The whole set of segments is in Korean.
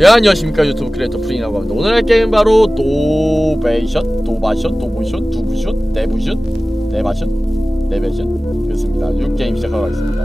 예 안녕하십니까 유튜브 크리에이터 프린이라고 합니다. 오늘 할 게임 바로 도베이션 도바션 도보션 두부션 네부션 네바션 네베션 그렇습니다. 6게임 시작하도록 하겠습니다.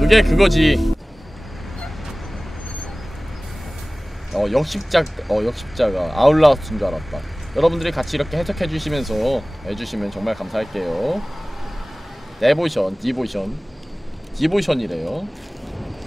그게 그거지. 어 역십자 어 역십자가 아울라스인 줄 알았다. 여러분들이 같이 이렇게 해석해 주시면서 해주시면 정말 감사할게요. 네보션 디보션 Devotion이래요.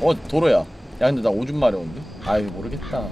어 도로야 야 근데 나 오줌 마려운데? 아이 모르겠다.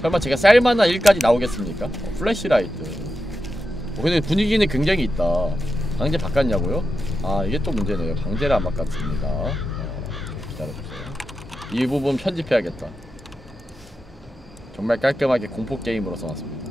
설마 제가 쌀만한 일까지 나오겠습니까? 어, flashlight. 어, 근데 분위기는 굉장히 있다. 방제 바꿨냐고요? 아 이게 또 문제네요. 방제를 안 바꿨습니다. 어, 기다려주세요. 이 부분 편집해야겠다. 정말 깔끔하게 공포게임으로 써놨습니다.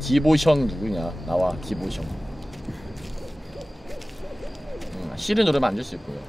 디보션 누구냐? 나와 디보션 음, C를 누르면 안줄수 있고요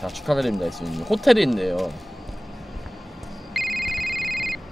자 축하드립니다 예수님 호텔이 있네요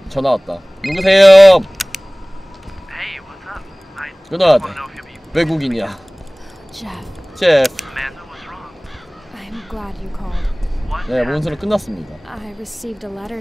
전화 왔다 누구세요 끊어야 돼 외국인이야 Jeff, 제프? 네 몬스는 끝났습니다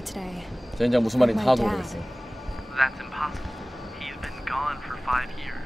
today. 젠장 무슨 말인지 Oh 하나도 God. 모르겠어 That's impossible. He's been gone for five years.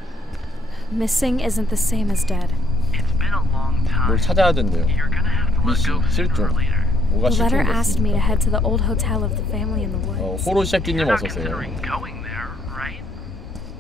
Missing isn't the same as dead. It's been a long time. 뭘 찾아야 된대요 You're gonna have to let 미신, go sooner 실종. or later. 뭐가 The letter asked me to 실종됐습니까 head to the old hotel of the family in the 어, woods. 호로시아끼님 You're not 어서오세요 considering going there, right?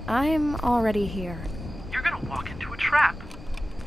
I'm already here. You're gonna walk into a trap.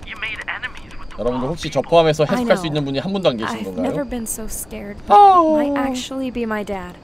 You made enemies with the 여러분들 wrong 혹시 저 people. 포함해서 I 해석할 수 know. 있는 분이 한 분도 안 계신 I've never 건가요? been so scared. Oh. Might actually be my dad.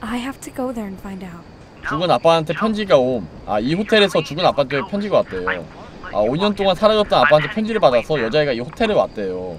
I have to go there and find out. 죽은 아빠한테 편지가 옴. 아, 이 호텔에서 죽은 아빠한테 편지가 왔대요. 아, 5년 동안 사라졌던 아빠한테 편지를 받아서 여자애가 이 호텔에 왔대요.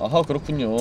아하, 그렇군요.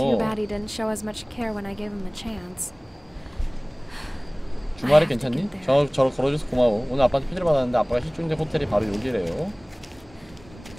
주말에 괜찮니? 저, 저를 걸어줘서 고마워. 오늘 아빠한테 편지를 받았는데 아빠가 실종된 호텔이 바로 여기래요.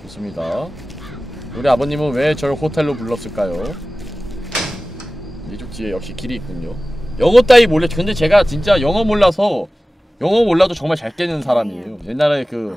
좋습니다. 우리 아버님은 왜 저를 호텔로 불렀을까요? 이쪽 뒤에 역시 길이 있군요. 영어 따위 몰래 근데 제가 진짜 영어 몰라서 영어 몰라도 정말 잘 깨는 사람이에요. 옛날에 그.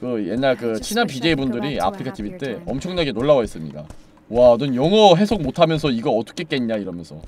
그 옛날 그 친한 wish I BJ could go 분들이 back to a 아프리카 TV 때. 엄청나게 놀라워 했습니다. 와, 넌 영어 해석 못하면서 이거 어떻게 깼냐 이러면서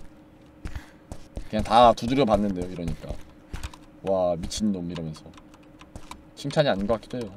그냥 다 두드려 봤는데요, 이러니까 와 미친놈 이러면서 칭찬이 아닌 것 같기도 해요.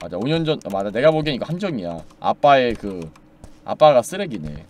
맞아, 5년 전 아, 맞아, 내가 보기엔 이거 함정이야. 아빠의 그 아빠가 쓰레기네.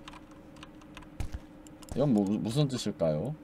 이건 뭐 무슨 뜻일까요?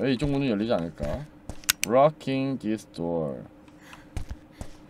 왜 이쪽 문은 열리지 않을까? Locking this door.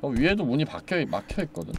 어, 위에도 문이 박혀 막혀 있거든.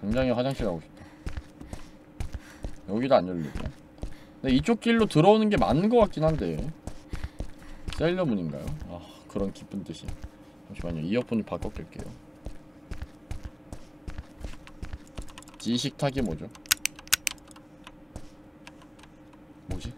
굉장히 화장실 가고 싶다. 여기도 안 열리고. 근데 이쪽 길로 들어오는 게 맞는 것 같긴 한데. 셀러 문인가요? 아 그런 기쁜 뜻이. 잠시만요. 이어폰을 바꿔 낄게요. 지식탁이 뭐죠? 뭐지?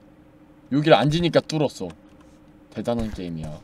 여기를 앉으니까 뚫었어. 대단한 게임이야.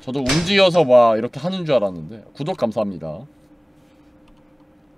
저도 움직여서 막 이렇게 하는 줄 알았는데 구독 감사합니다.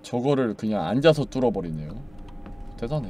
저거를 그냥 앉아서 뚫어버리네요. 대단해.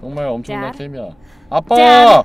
정말 엄청난? 게임이야. 아빠!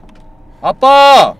아빠!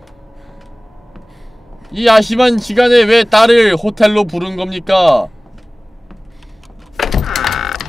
이 아심한 시간에 왜 딸을 호텔로 부른 겁니까?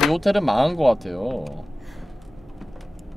이 호텔은 망한 것 같아요.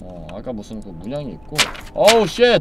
어, 아까 무슨 그 문양이 있고. 어우, shit!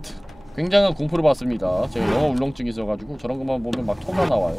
굉장한 공포를 받습니다. 제가 영어 울렁증이 있어가지고 저런 것만 보면 막 토가 나와요.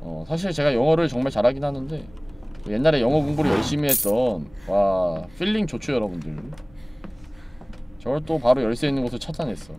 어, 사실 제가 영어를 정말 잘하긴 하는데 옛날에 영어 공부를 열심히 했던 와 feeling 좋죠 여러분들. 저걸 또 바로 열쇠 있는 곳을 찾아냈어.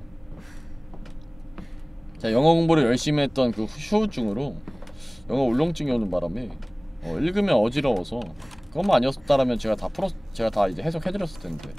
자 영어 공부를 열심히 했던 그 후유증으로 영어 울렁증이 오는 바람에 어, 읽으면 어지러워서 그것만 아니었다라면 제가 다 풀었 제가 다 이제 해석해드렸을 텐데.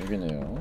여기네요.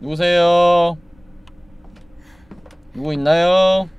누구세요? 누구 있나요?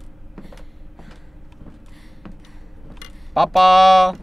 빠빠.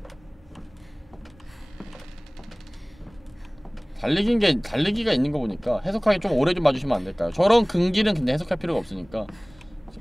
달리긴 게 달리기가 있는 거 보니까 해석하기 좀 오래 좀 봐주시면 안 될까요? 저런 근기는 근데 해석할 필요가 없으니까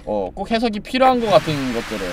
어 꼭 해석이 필요한 것 같은 것들을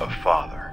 A father.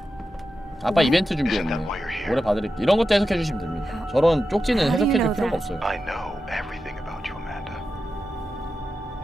아빠 이벤트 준비했네? 오래 봐드릴게 이런 것도 해석해 주시면 됩니다 저런 쪽지는 해석해 줄 필요가? 없어요 I know everything about you, Amanda.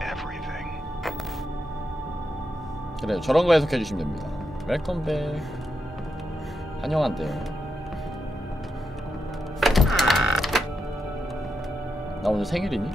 Everything. 그래 저런 거 해석해 주시면 됩니다 Welcome back 환영한대요 나 오늘 생일이니?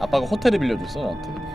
아빠가 호텔을 빌려줬어 나한테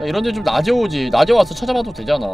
야, 이런 데 좀 낮에 오지. 낮에 와서 찾아봐도 되잖아.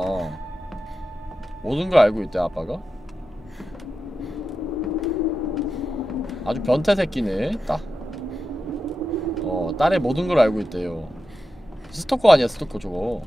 모든 걸 알고 있대 아빠가? 아주 변태 새끼네 딱 어, 딸의 모든 걸 알고 있대요. 스토커 아니야 스토커 저거.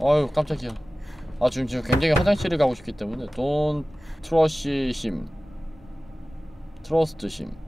아유 깜짝이야. 아 지금 지금 굉장히 화장실을 가고 싶기 때문에. Don't trust him trust him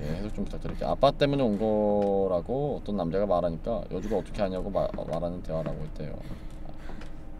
예 해석 좀 부탁드릴게요 아빠 때문에 온 거라고 어떤 남자가 말하니까 여주가 어떻게 하냐고 마, 어, 말하는 대화라고 했대요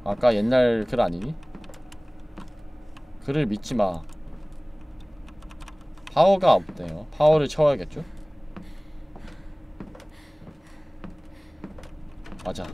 아까 옛날 글 아니니? 글을 믿지 마 파워가 없대요 파워를 채워야겠죠? 맞아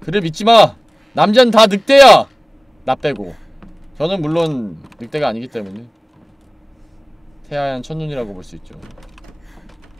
그를 믿지 마! 남자는 다 늑대야! 나 빼고. 저는 물론 늑대가 아니기 때문에 태아한 첫눈이라고 볼 수 있죠.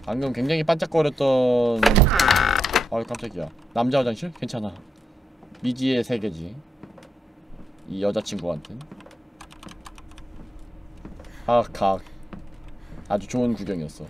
방금 굉장히 반짝거렸던 아유 깜짝이야. 남자 화장실? 괜찮아. 미지의 세계지. 이 여자친구한텐. 하악 아주 좋은 구경이었어.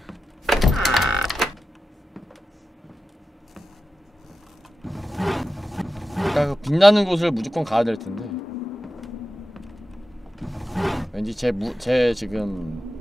아까 그 빛나는 곳을 무조건 가야 될 텐데. 왠지 제, 무, 제 지금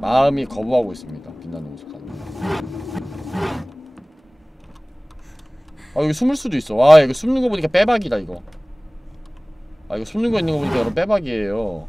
마음이 거부하고 있습니다. 빛나는. 거. 아 여기 숨을 수도 있어. 와 이거 숨는 거 보니까 빼박이다 이거. 아 이거 숨는 거 있는 거 보니까 여러분 빼박이에요.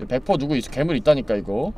100% 누구 있, 괴물 있다니까 이거.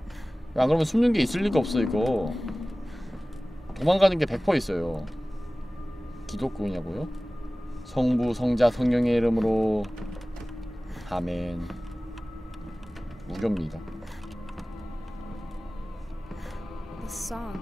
안 그러면 숨는 게 있을 리가 없어 이거. 도망가는 게 100% 있어요. 기독교냐고요? 성부, 성자, 성령의 이름으로 아멘. 무교입니다. The song.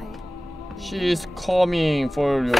I. She is coming for you.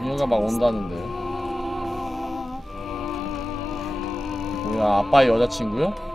미녀가 막 온다는데. 뭐야, 아빠의 여자친구요?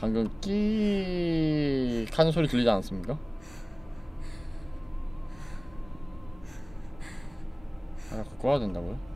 방금 끼 하는 소리 들리지 않았습니까? 아, 그거 꺼야 된다고요?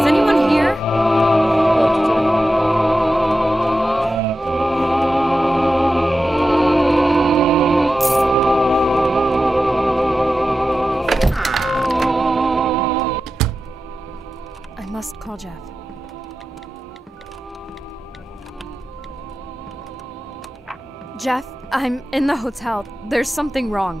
Jeff, I'm in the hotel. There's something wrong.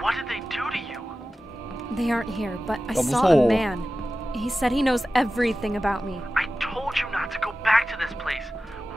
What did they do to you? They aren't here, but I 야, saw 무서워. a man. He said he knows everything about me. I told you not to go back to this place.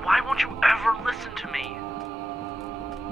Why won't you ever listen to me?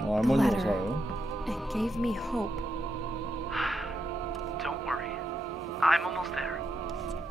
어, 할머니 Letter. 오사요. It gave me hope. Don't worry. I'm almost there.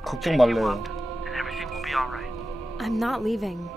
걱정 Pick you 말래요. up, and everything will be alright. I'm not leaving.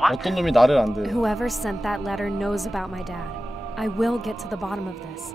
What? 어떤 놈이 나를 안 돼. Whoever sent that letter knows about my dad. I will get to the bottom of this.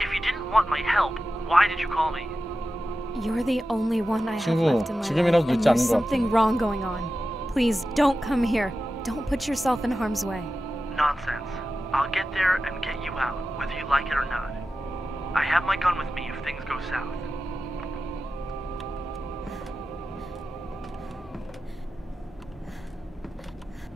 If you didn't want my help, why did you call me? You're the only one I have 친구, left in my 지금이라도 life, and 늦지 there's 않은 것 something 같아. wrong going on. Please don't come here. Don't put yourself in harm's way. Nonsense. I'll get there and get you out, whether you like it or not. I have my gun with me if things go south.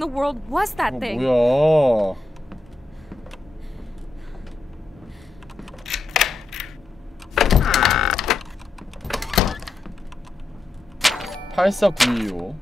In the world was that thing? 뭐야? 팔사 구이오.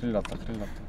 큰일 났다, 큰일 났다.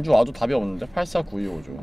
남주 와도 답이 없는데? 84925죠.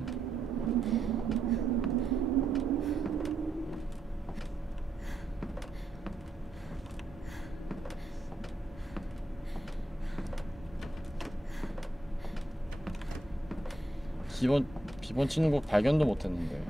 기본 비번 치는 곳 발견도 못했는데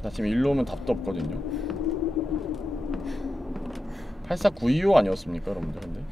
나 지금 일로 오면 답도 없거든요. 84925 아니었습니까 여러분들 근데?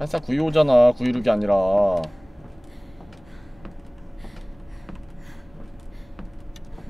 (8492호잖아) (916이) 아니라.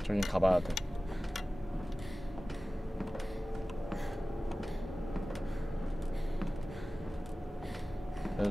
저긴 가봐야 돼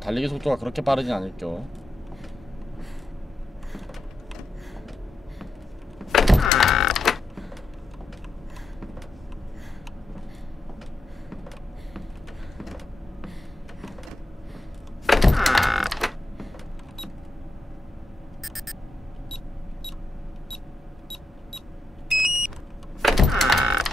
달리기 속도가 그렇게 빠르진 않을 겨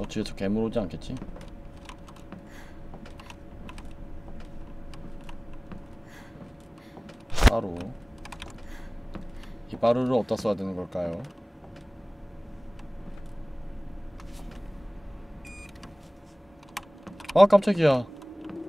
저 뒤에서 괴물 오지 않겠지? 바로 이 바루를 어디다 써야 되는 걸까요? 아 깜짝이야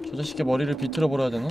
저 자식의 머리를 비틀어 버려야 되나?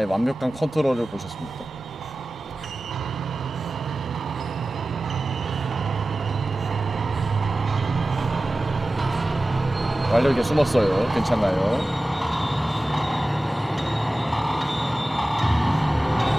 나의 완벽한 컨트롤을 보셨습니까? 완벽하게 숨었어요. 괜찮나요?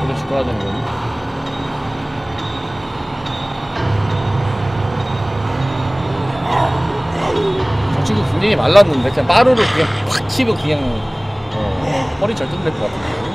소리 시끄러야 되는 거니? 저 친구 굉장히 말랐는데 그냥 빠루를 그냥 팍 치고 그냥 어, 허리 절단될 것 같은데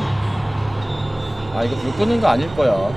아 이거 불 끄는 거 아닐 거야.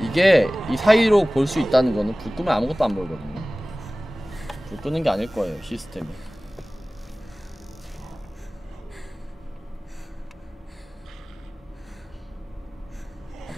이게 이 사이로 볼 수 있다는 거는 불 끄면 아무것도 안 보이거든요. 불 끄는 게 아닐 거예요 시스템이.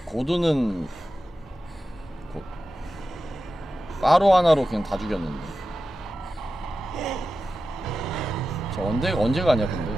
고드는 고... 빠로 하나로 그냥 다 죽였는데 저 언제 언제 가냐 근데?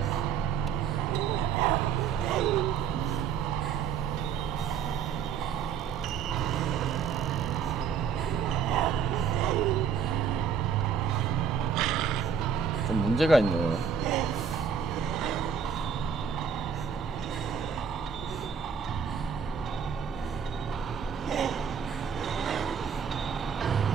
좀 문제가 있네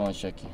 Tomate aqui.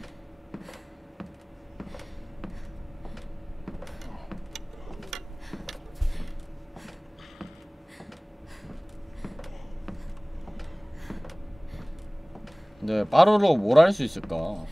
빠르로 뭘 할 수 있을까?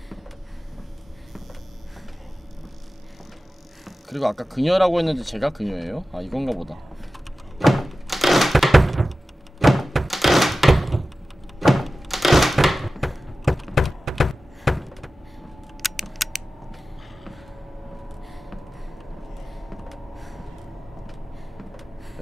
그리고 아까 그녀라고 했는데 제가 그녀예요? 아, 이건가 보다.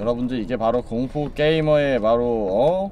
여러분들 이게 바로 공포 게이머의 바로 어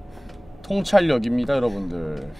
통찰력입니다 여러분들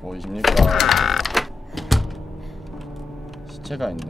보이십니까 시체가 있네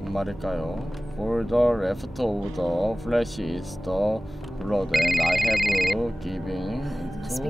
뭔 말일까요 For the left of the flesh is the blood and I have given Must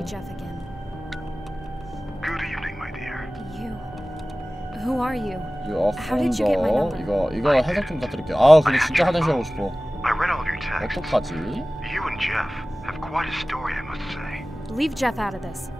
Who are you? you How from did you get my the number? 이거 이거 해석 좀 부탁드릴게요 아 근데 진짜 화장실 가고 싶어 I read all of your texts. 어떡하지? You and Jeff have quite a story, I must say. Leave Jeff out of this.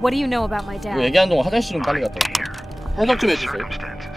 What do you know about my 이거 dad? 얘기하는 동안 화장실 좀 빨리 My 갔다 올게요 dear, 해석 좀 the 해주세요 circumstances.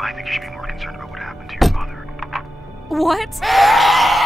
I think you should be more concerned about what happened to your mother. What?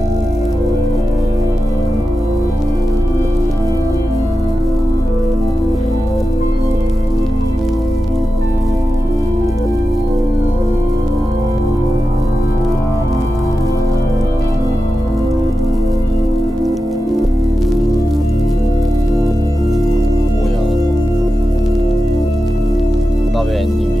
나왜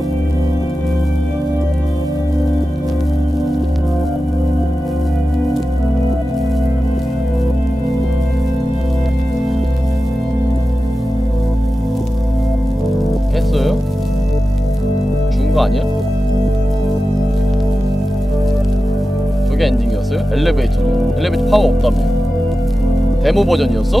데모 버전이었어?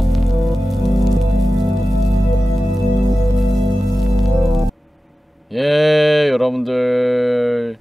예 여러분들.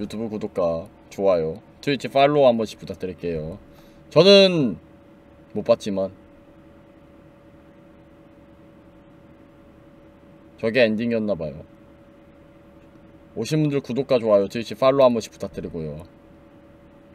유튜브 구독과 좋아요 트위치 팔로우 한 번씩 부탁드릴게요. 저는 못 봤지만. 저게 엔딩이었나봐요. 오신 분들 구독과 좋아요 트위치 팔로우 한 번씩 부탁드리고요.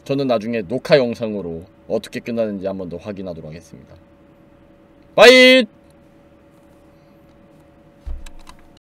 저는 나중에 녹화 영상으로 어떻게 끝나는지 한 번 더 확인하도록 하겠습니다. 빠잇!